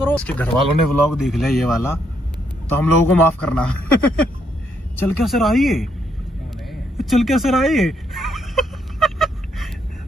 करो इसके घर वालों ने ब्लॉग देख लिया ये वाला तो हम लोगों को माफ़ करना चल क्या सर आई है चल क्या सर आई है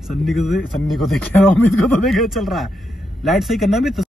सन्नी को दे, सन्नी को देख रहा अमित को तो देखे चल रहा है लाइट सही करना तो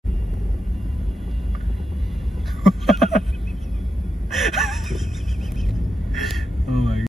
Oh God.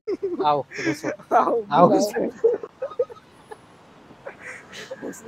आओ आओ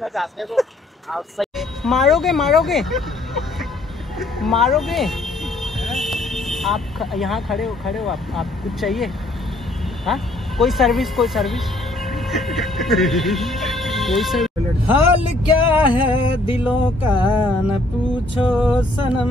चाहते हो मारोगे मारोगे मारोगे? आप ख- यहाँ खड़े हो खड़े हो आप आप कुछ चाहिए? हाँ? कोई सर्विस कोई सर्विस कोई सर्विस हाल क्या है दिलों का? न पूछो सनम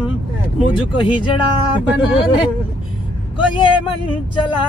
मुझको हिजड़ा बनाने। को ये मन चला?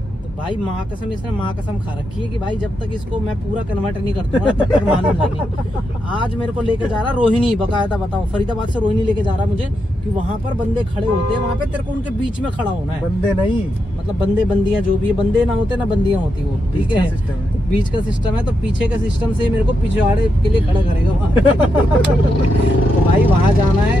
भाई माँ कसम इसने माँ कसम खा रखी है कि भाई जब तक इसको मैं पूरा कन्वर्ट नहीं कर दूँगा तब तक मानूँगा नहीं आज मेरे को लेके जा रहा रोहिणी बकायदा बताओ फरीदाबाद से रोहिणी लेके जा रहा मुझे कि वहाँ पर बंदे खड़े होते हैं वहाँ पे तेरे को उनके बीच में खड़ा होना है। बंदे नहीं। मतलब बंदे बंदियाँ जो भी है बंदे ना होते ना बंदियाँ होती वो ठीक है? तो बीच का सिस्टम है तो पीछे का सिस्टम से मेरे को पिछवाड़े के लिए खड़ा करेगा वहाँ। तो भाई वहाँ जाना है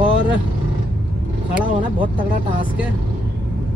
और खड़ा होना बहुत तगड़ा टास्क है।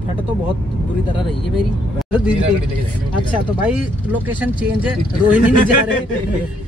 फट तो बहुत बुरी तरह रही है मेरी। अच्छा तो भाई लोकेशन चेंज है रोहिणी नहीं जा रहे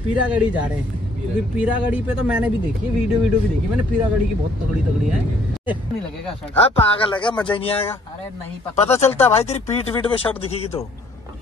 पीरागढ़ी जा रहे हैं। क्योंकि पीरागढ़ी पे तो मैंने भी देखी है वीडियो वीडियो भी देखी मैंने पीरागढ़ी की बहुत तगड़ी तगड़ी है। नहीं लगेगा शर्ट हाँ पागल लगा मज़ा नहीं आएगा। अरे नहीं पता पता चलता भाई तेरी पीठ वीट में शर्ट दिखेगी तो।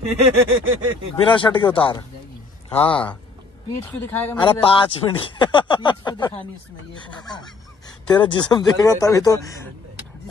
बिना शर्ट के उतार। हाँ। पीठ क्यों दिखाएगा अरे पाँच मिनट। दिखानी इसमें ये तेरा जिसम दिखेगा तभी तो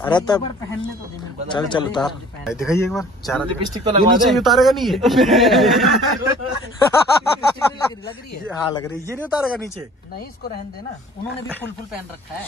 अरे तब पहनने तो। चल चल उतार। दिखाइए एक बार। चारा लिपस्टिक तो ये लगवा नीचे उतारेगा नहीं? है लग रही- है ये हाँ लग रही है। ये नहीं उतारेगा नीचे? नहीं इसको रहने देना। उन्होंने भी फुल फुल पहन रखा है।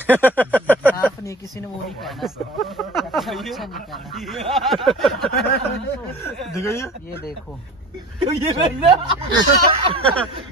आप नहीं किसी ने वो नहीं पहना। अच्छा अच्छा नहीं पहना। दिखाइए। ये देखो।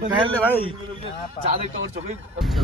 पहन ले भाई। आप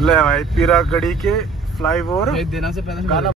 ले भाई पीरागढ़ी के फ्लाई ओवर देना से पहले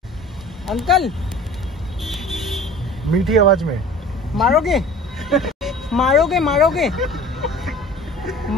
अंकल। मीठी आवाज़ में। मारोगे? मारोगे मारोगे?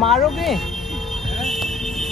मारोगे?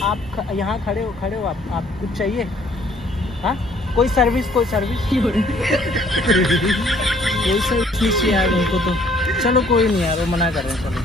आप ख- यहाँ खड़े हो खड़े हो आप आप कुछ चाहिए? हाँ? कोई सर्विस कोई सर्विस कोई सर्विस यार उनको तो। चलो कोई नहीं यार वो मना कर रहे हैं चलो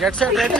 गेट सेट रेडी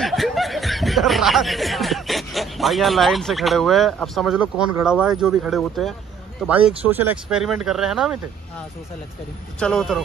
भाई लाइन से खड़े हुए हैं। अब समझ लो कौन खड़ा हुआ है जो भी खड़े होते हैं। तो भाई एक सोशल एक्सपेरिमेंट कर रहे हैं ना अमित हाँ सोशल एक्सपेरिमेंट चलो उतरो।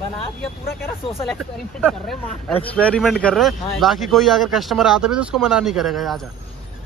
बना दिया पूरा कह रहा सोशल एक्सपेरिमेंट कर रहे हैं एक्सपेरिमेंट कर रहे हाँ, हैं बाकी कोई अगर कस्टमर आता भी तो उसको मना नहीं करेगा यहाँ जा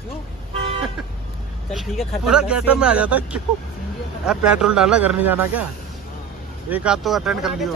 क्यों? चल ठीक है पूरा गेटअप में आ जाता क्यों? अरे पेट्रोल डालना घर नहीं जाना क्या? एक आध तो अटेंड कर लियो।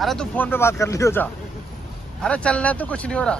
अरे तू फ़ोन पे बात कर लियो जा। अरे चलना है तो कुछ नहीं हो रहा।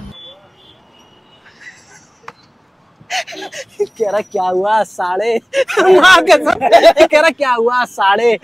कह रहा क्या हुआ साढ़े माँ कसम कह रहा क्या हुआ साढ़े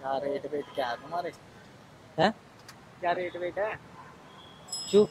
क्या रेट वेट क्या है तुम्हारे? हैं? क्या रेट वेट है? क्यों?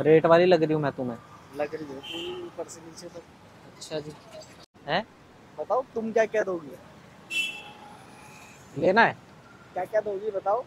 रेट वाली लग रही हूँ मैं तुम्हें। लग रही हूँ पूरी ऊपर से नीचे तक। अच्छा जी। हैं? बताओ तुम क्या क्या दोगी? लेना है। क्या क्या दोगी बताओ।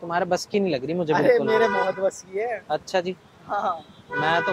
तुम्हारे बस की नहीं लग रही मुझे अरे मेरे बहुत बस की है। अच्छा जी। हाँ मैं तो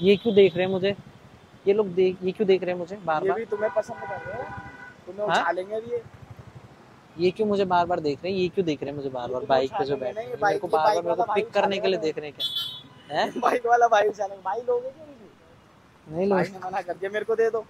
ये क्यों देख रहे हैं मुझे? ये लोग देख ये क्यों देख रहे हैं मुझे बार बार? तुम्हें पसंद कर रहे हो? तुम्हें हाँ? उछालेंगे भी ये? क्यों मुझे बार बार देख रहे हैं? ये क्यों देख रहे हैं मुझे बार बार? बाइक पे जो बैठे हैं। मेरे को बार बार मेरे को पिक करने के लिए देख रहे हैं क्या? हैं? बाइक वाला भाई उछालेंगे। भाई लोगे नहीं? भाई मना कर दिया मेरे को दे दो।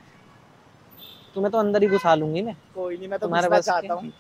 तुम्हें तो अंदर ही घुसा लूँगी ना कोई नहीं मैं तो तुम्हारे बस चाहता हूँ।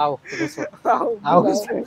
आओ घुसो आओ आओ घुसो।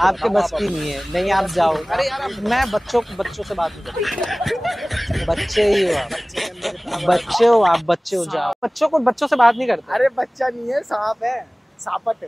आपके बस की नहीं है नहीं आप जाओ अरे यार मैं बच्चों बच्चों से बात नहीं करता बच्चे ही हो आप बच्चे हो आप बच्चे हो जाओ बच्चों को बच्चों से बात नहीं करते अरे बच्चा नहीं है सांप है सापट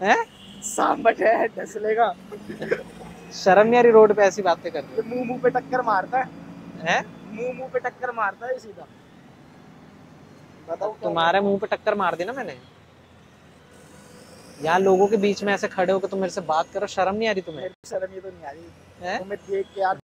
हैं सांपट है डसलेगा शर्म रही रोड पे ऐसी बातें करते मुँह मुँह पे टक्कर मारता है मुँह मुँह पे टक्कर मारता है सीधा तुम्हारे मुँह पे टक्कर मार दी ना मैंने। यहाँ लोगों के बीच में ऐसे खड़े होकर तुम मेरे से बात करो शर्म नहीं आ रही तुम्हें? शर्म ये तो नहीं आ रही। हैं?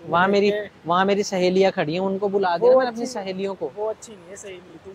वहाँ मेरी वहाँ मेरी सहेलियाँ खड़ी हैं उनको बुला दिया मैंने अपनी सहेलियों को। वो अच्छी नहीं है सही नहीं तुम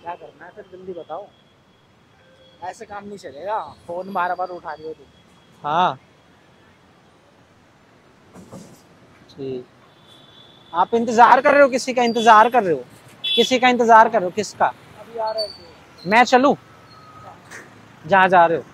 क्या करना है फिर जल्दी बताओ। ऐसे काम नहीं चलेगा। फ़ोन बार बार उठा रही हो तुम। हाँ। ठीक। आप इंतज़ार कर रहे हो किसी का? इंतज़ार कर रहे हो? किसी का इंतज़ार कर रहे हो? किसका? मैं चलू? जहाँ जा रहे हो।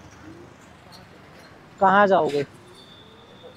कहाँ जाओगे?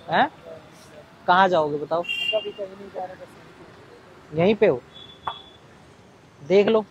हैं? कहाँ जाओगे बताओ? यहीं पे हो। देख लो,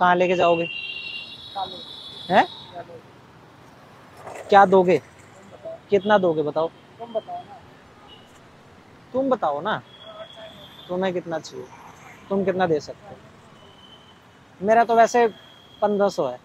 कहाँ लेके जाओगे? हैं? क्या दोगे? कितना दोगे बताओ? तुम बताओ ना। तुम बताओ ना तुम्हें कितना चाहिए? तुम कितना दे सकते हो? मेरा तो वैसे पंद्रह सौ है।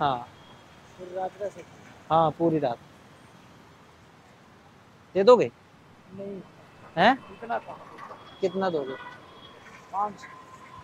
हाँ। हाँ पूरी रात। दे दोगे? नहीं। हैं? इतना था कितना दोगे? पाँच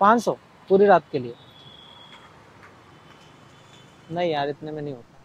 पाँच सौ पूरी रात के लिए? नहीं यार इतने में नहीं होता।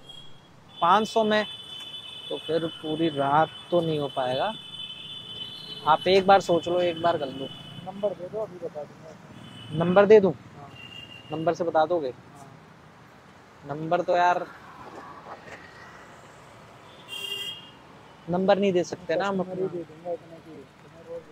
पाँच सौ में तो फिर पूरी रात तो नहीं हो पाएगा। आप एक बार सोच लो एक बार कर लो। नंबर दे दो अभी बता दूँगा। नंबर दे दूँ? हाँ। नंबर से बता दोगे? हाँ। नंबर तो यार नंबर नहीं दे सकते ना हम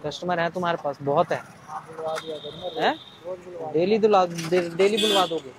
कस्टमर ही है तुम्हारे पास बहुत है। हाँ हैं? बुलवा डेली दे, डेली बुलवा दोगे?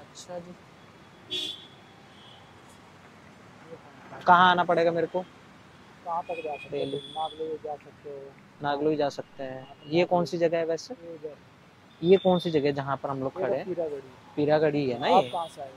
अच्छा जी। कहाँ आना पड़ेगा मेरे को? कहाँ तक जा सकते। हो? नागलो जा सकते हो। नागलोई जा सकते हैं। ये कौन सी जगह है वैसे? ये कौन सी जगह जहाँ पर हम लोग खड़े हैं? पीरागढ़ी। है ना ये? आए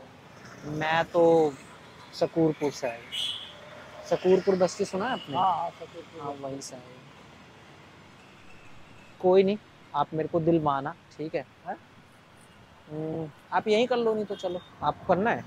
मैं तो सकूरपुर से आई सकूरपुर बस्ती सुना है आपने? हाँ हाँ हाँ वहीं से आई कोई नहीं आप मेरे को दिल माना ठीक है? हैं? हम्म, आप यहीं कर लो नहीं तो चलो। आपको करना हैं?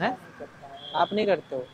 है। आप नहीं करते हो?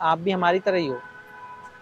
आप, भी हमारी तरह ही हो।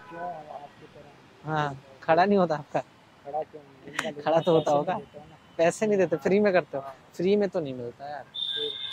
क्यों? आपकी तरह। हाँ खड़ा नहीं होता आपका। खड़ा क्यों? खड़ा तो होता पैसे होगा। नहीं देते पैसे नहीं देते फ्री में करते हो। फ्री में तो नहीं मिलता यार।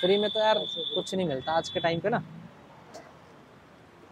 फ्री? में तो यार कुछ नहीं मिलता आज के टाइम पे ना।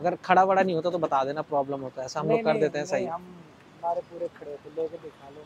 अगर खड़ा बड़ा नहीं होता तो बता देना प्रॉब्लम होता है। ऐसा हम लोग कर देते हैं सही। हम हमारे पूरे खड़े थे लेके दिखा लो।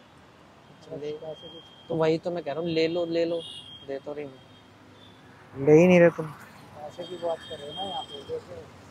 तो वही तो मैं कह रहा हूँ ले लो ले लो। दे तो रही हूँ। ले ही नहीं रहे तुम। पैसे की बात कर रहे हो ना यहाँ पे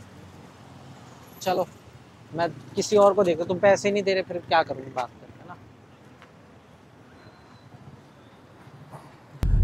चलो मैं किसी और को देखो तुम पैसे नहीं दे रहे फिर क्या करूँगी बात करके ना?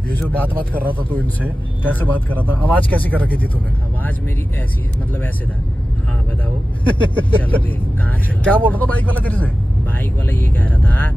ये जो बात बात कर रहा था तू इनसे कैसे बात कर रहा था? आवाज़ कैसी कर रखी थी तूने? आवाज़ मेरी ऐसी मतलब ऐसे था। हाँ बताओ। चलोगे कहाँ क्या बोल रहा था बाइक वाला तेरे से? बाइक वाला ये कह रहा था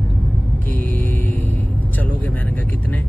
कि चलोगे मैंने कहा कितने?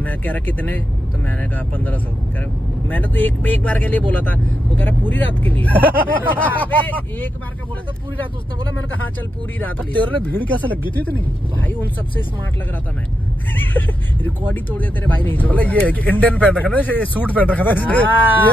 मैं कह रहा कितने? तो मैंने कहा पंद्रह सौ। कह रहा मैंने तो एक एक बार के लिए बोला था। वो कह रहा पूरी रात के लिए। मैंने एक बार का बोला था पूरी रात उसने बोला। मैंने कहा हाँ चल पूरी रात तेरे भीड़ कैसे लग गई थी इतनी? भाई उन सबसे स्मार्ट लग रहा था मैं। रिकॉर्ड ही तोड़ दिया तेरे भाई नहीं छोड़ मतलब ये है कि इंडियन पहन रखा ना ये सूट पहन रखा था इसने। हाँ।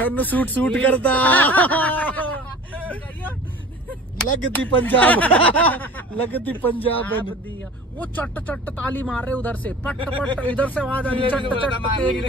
ये सूट सूट करता। लगती पंजाब। लगती पंजाब वो चट चट ताली मार रहे उधर से। पट पट इधर से आवाज़ आ रही चट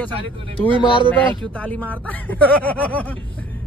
चट तू भी मार देता। क्यों ताली मारता?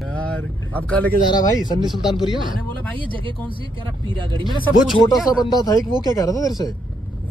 यार अब कहाँ लेके जा रहा भाई? सन्नी सुल्तानपुरिया? मैंने बोला भाई ये जगह कौन सी है? कह रहा पीरागढ़ी। मैंने सब वो छोटा सा बंदा था एक वो क्या कह रहा था तेरे से?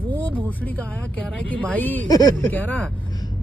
वो भोसड़ी का आया कह रहा है कि भाई कह रहा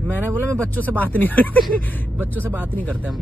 मैंने बोला मैं बच्चों से बात नहीं करते। बच्चों से बात नहीं करते हम।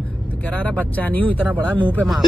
कह रहा बच्चा नहीं हूँ इतना बड़ा मुँह पे मार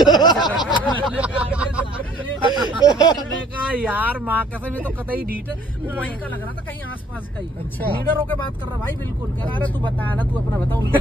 कहा यार माँ कसम ये तो कतई वो वहीं का लग रहा था कहीं आसपास का ही अच्छा। लीडर होके बात कर रहा भाई बिल्कुल। कह रहा अरे तू बता ना तू अपना बता उनको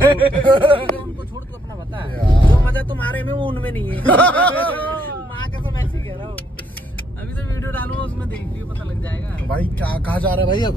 उनको छोड़ तू अपना बता। जो मज़ा तुम्हारे में वो उनमें नहीं है। माँ कसम ऐसे कह रहा हूँ। अभी तो वीडियो डालूँगा उसमें देख लियो पता लग जाएगा। भाई क्या कहा जा रहा है भाई अब?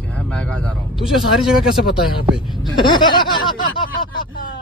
क्या मैं कहा जा रहा हूँ। तुझे सारी जगह कैसे पता है यहाँ पे?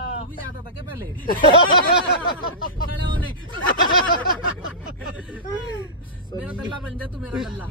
भी जाता था क्या पहले? खड़े होने। मेरा दल्ला बन जा तू मेरा दल्ला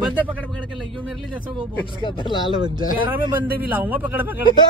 बंदे पकड़ पकड़ के लइयो मेरे लिए जैसे वो बोल इसका तो लाल बन जाए कह मैं बंदे भी लाऊँगा पकड़ पकड़ के।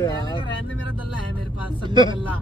रहने मेरा दल्ला है मेरे पास सब दल्ला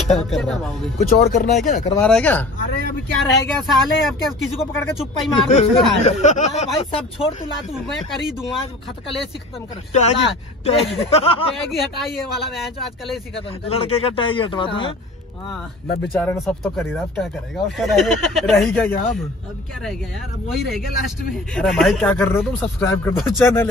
क्या कर रहा है कुछ और करना है क्या? करवा रहा है क्या? अरे अभी क्या रह गया साले? अब क्या किसी को पकड़ के चुप्पा ही मार दो? उसका? हाँ, भाई सब छोड़ तू ला तू मैं कर ही दूँ आज। खत कलेश ही खत्म कर। टैग ही- ही ये वाला मैच आज कलेश ही खत्म कर। लड़के का टैग हटवा दूँगा हाँ, हाँ। ना बेचारे ने सब तो करी रहा अब क्या करेगा? उसका रही रही क्या क्या अब? अब क्या रह गया यार? अब वही रह गया लास्ट में। अरे भाई क्या कर रहे हो तुम? सब्सक्राइब कर दो चैनल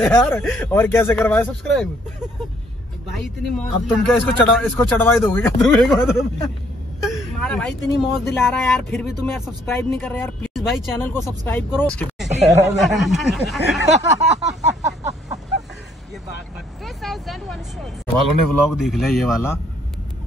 यार। और कैसे करवाए सब्सक्राइब भाई इतनी मौज अब तुम क्या इसको चढ़ा इसको चढ़वाई दोगे क्या तुम एक बार? हमारा भाई इतनी मौज दिला रहा है यार फिर भी तुम यार सब्सक्राइब नहीं कर रहे यार प्लीज़ भाई चैनल को सब्सक्राइब करो। ये बात बात वालों ने व्लॉग देख लिया ये वाला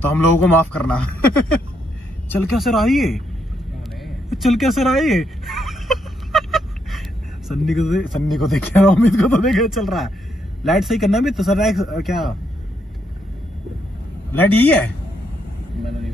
तो हम लोगों को माफ़ करना। चल क्या सर आई है चल क्या सर आई है सन्नी को दे- सन्नी को देख रहा अमित को तो देख चल रहा है। लाइट सही करना भी तो सर क्या? लाइट यही है? ओ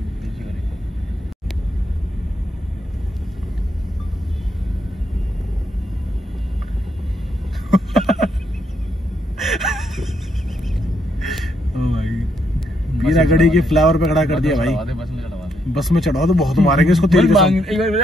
गड़ी के फ्लावर पे खड़ा कर दिया भाई। बस में चढ़ाओ तो बहुत मारेंगे इसको तेल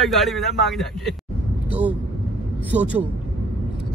गाड़ी में मांग जाके। तो सोचो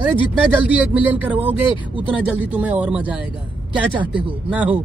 अरे जितना जल्दी एक मिलियन करवाओगे उतना जल्दी तुम्हें और मज़ा आएगा। क्या चाहते हो? ना हो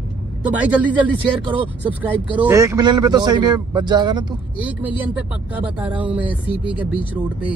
तो भाई जल्दी जल्दी शेयर करो सब्सक्राइब करो। एक मिलियन पे तो सही में बच जाएगा ना तू? एक मिलियन पे पक्का बता रहा हूँ मैं सीपी के बीच रोड पे।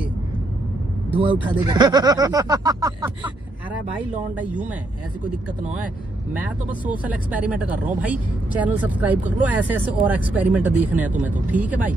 धुआँ उठा देगा। अरे भाई लौंडा यूँ मैं ऐसी कोई दिक्कत ना है मैं तो बस सोशल एक्सपेरिमेंट कर रहा हूँ भाई चैनल सब्सक्राइब कर लो ऐसे ऐसे और एक्सपेरिमेंट देखने हैं तुम्हें तो ठीक है भाई?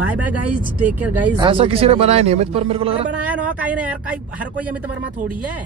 Bye bye guys take care guys ऐसा किसी ने बनाया नहीं अमित पर मेरे को लग रहा बनाया ना कहीं ना यार हर कोई अमित वर्मा थोड़ी है।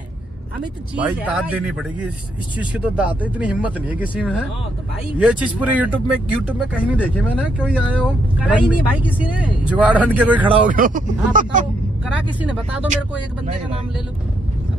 अमित चीज़ भाई है दाद देनी पड़ेगी इस, चीज़ की तो दाद है इतनी हिम्मत नहीं है किसी में है। हाँ, तो भाई ये चीज़ पूरे यूट्यूब में यूट्यूब में कहीं नहीं देखी मैंने कोई आए हो? करा ही नहीं भाई किसी ने। जुगाड़ बन के कोई खड़ा हो गया हो। हाँ बताओ करा किसी ने बता दो मेरे को एक बंदे का नाम ले लो।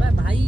अबे भाई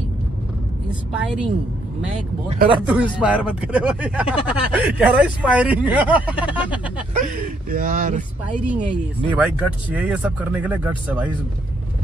इंस्पायरिंग मैं एक बहुत कह रहा तू इंस्पायर मत करे भाई। कह रहा इंस्पायरिंग यार। इंस्पायरिंग है ये नहीं भाई गट चाहिए ये सब करने के लिए गट्स है भाई।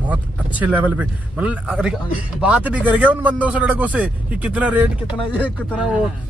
बहुत अच्छे लेवल पे। मतलब बात भी कर गया उन बंदों से लड़कों से कि कितना रेट कितना ये कितना वो। हाँ।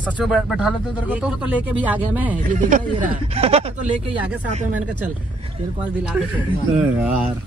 सच में बैठा लेते तेरे को तो। तो लेके भी आ गया मैं ये देखना ये रहा। तो लेके ही आ गया साथ में मैंने कहा चल तेरे को आज दिला के छोड़ूँगा। यार।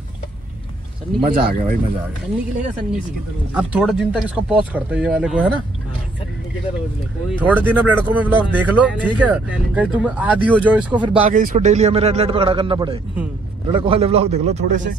मज़ा आ गया भाई मज़ा आ गया। सन्नी की लेगा सन्नी की? अब थोड़े दिन तक इसको पॉज करते हैं ये वाले को है ना? हाँ, सन्नी की रोज ले? कोई थोड़े दिन अब लड़कों में ब्लॉग देख लो ठीक है? कहीं तुम आदि हो जाओ इसको फिर बाकी इसको डेली हमें रेड लाइट पे खड़ा करना पड़े। हम्म, लड़कों वाले ब्लॉग देख लो थोड़े से।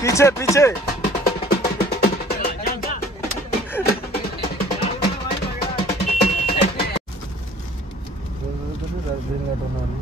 पीछे पीछे।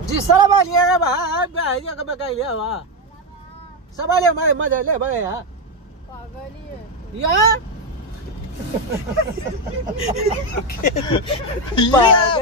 जी आ लिया भाई भाई का बका लिया वा सब आ लिया मैं मज़ा ले बगा यार यार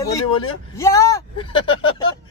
बोलिए बोलिए। यार